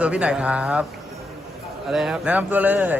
ตัวพี่หน่อยครับ อะไรครับ แนะนำตัวเลย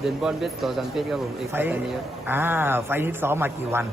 เด่นบอลเบสต่อสันเพชรครับผมเอกไฟปัตตานีครับอ่า ไฟนี้ซ้อมมากี่วัน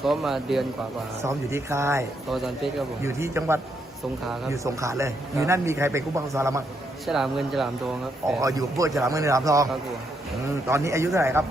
ซ้อมมาเดือนกว่าซ้อมอยู่ที่ค่ายๆต่อสันเพชรครับผม อยู่ที่จังหวัดสงขลาครับ อยู่สงขลาเลย อยู่นั่นมีใครเป็นคู่บังซ้อมเราบ้างฉลามเงินฉลามทองครับอ๋ออยู่พวกฉลามเงินฉลามทองครับผมอืมตอนนี้อายุเท่าไหร่ครับ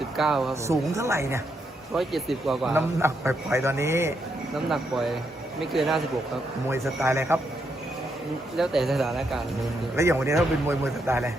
สิบเก้าครับผมสูงเท่าไหร่เนี่ยร้อยเจ็ดสิบกว่ากว่าน้ำหนักปล่อยๆตอนนี้ น้ำหนักปล่อย ไม่เกินห้าสิบหกครับ มวยสไตล์อะไรครับ แล้วแต่สถานการณ์เลยแล้วอย่างวันนี้ถ้าเป็นมวยมวยสไตล์อะไร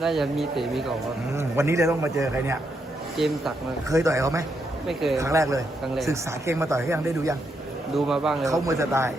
น่าจะมีเตะมีเข่าครับอืมวันนี้เราต้องมาเจอใครเนี่ย เกมตักมาเคยต่อยเขาไหมไม่เคยครั้งแรกเลยครั้งแรกศึกษาเก่งมาต่อยเขายังได้ดูยัง ดูมาบ้างเลยคเขารับมวยสไตล์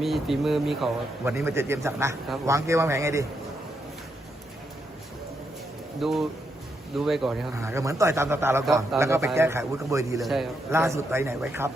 มีฝีมือมีเข่าครับ วันนี้มาเจอเจมส์ศักดิ์นะครับวางเกมวางแผนไงดี ดูดูไปก่อนครับอ่าก็เหมือนต่อยตามสไตล์เราก่อนครับตามแล้วก็ไปสไตล์แก้ไขวุ้นกระเบยดีเลยใช่ครับล่าสุดต่อยไหนไว้ครับ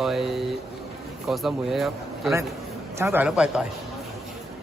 ต่อยเกาะสมุยครับเจอันอนั้น ช่างต่อยแล้วปล่อยต่อย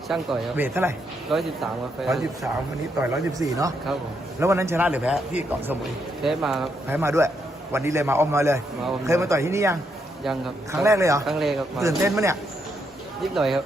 ช่างต่อยครับเวทเท่าไหร่ร้อยสิบสามครับไฟล์ร้อยสิบสามวันนี้ต่อยร้อยสิบสี่เนาะครับผมแล้ววันนั้นชนะหรือแพ้ที่เกาะสมุยแพ้มาครับแพ้มาด้วย วันนี้เลยมาอ้อมน้อยเลยมาอเคยมาต่อยที่นี่ยังยังครับครั้งแรกเลยเหรอครั้งแรกครับมาตื่นเต้นปะเนี่ยนิดหน่อยครับ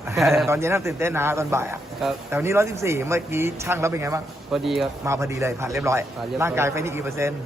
ตอนเย็นน่าตื่นเต้นนะตอนบ่ายอะครับแต่วันนี้ร้อยสิบสี่เมื่อกี้ช่างแล้วเป็นไงบ้างพอดีครับมาพอดีเลยผ่านเรียบร้อยผ่านเรียบร้อยร่างกายไฟนี่กี่เปอร์เซ็นต์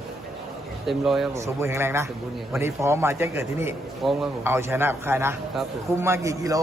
เต็มร้อยครับผมสมบูรณ์แข็งแรงนะสมบูรณ์แข็งแรงวันนี้พร้อมมาแจ้งเกิดที่นี่พร้อมครับผมเอาชนะกับใครนะครับผมคุมมากี่กิโล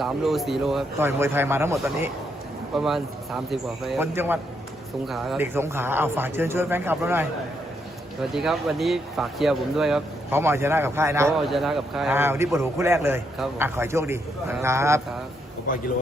สามโลสี่โลครับ ต่อยมวยไทยมาทั้งหมดตอนนี้ ประมาณสามสิบกว่าไฟล์คครันบจังหวัดสงขลาครับ เด็กสงขลาเอาฝากเชิญชวนแฟนคลับเราหน่อยสวัสดีครับ วันนี้ฝากเชียร์ผมด้วยครับพร้อมเอาชนะกับค่ายนะเพราะว่าชนะกับค่ายอ่าวันนี้ปวดหัวคู่แรกเลยครับผมอะขอให้โชคดีคครัรับครับผมปล่อยกิโล